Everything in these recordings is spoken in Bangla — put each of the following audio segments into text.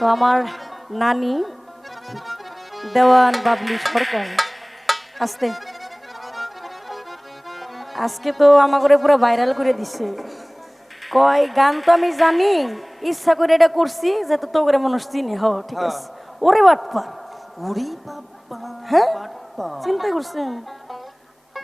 তো আমার নানি দেওয়ান বাবলি সরকার আসতে। আজকে তো আমাকে পুরো ভাইরাল করে দিছে। কয় গান তো আমি জানি ইচ্ছা করে এটা করছি যে তো করে মানুষ চিনে। হো ঠিক হ্যাঁ। আছে। ওরে বাপ্পা। ওরে বাপ্পা হ্যাঁ? চিন্তা করছেন?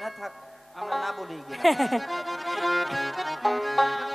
না থাক আমরা না বলি গিয়ে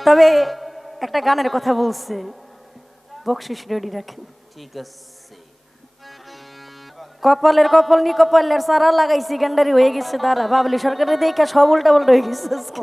তবে একটা গানের কথা বলছে। বকশিস রেডি রাখেন। ঠিক আছে। কপালের কপাল নি কপালের সারা লাগাইছি গেন্ডারি হয়ে গেছে দাঁড়া বাবলি সরকারের দেখে সব উল্টা উল্টা হয়ে গেছে আজকে।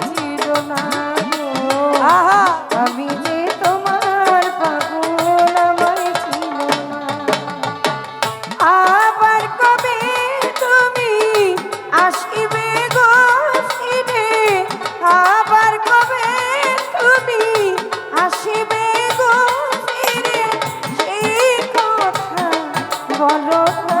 Oh,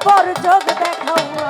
অপর যোগ দেখাও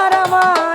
para amar.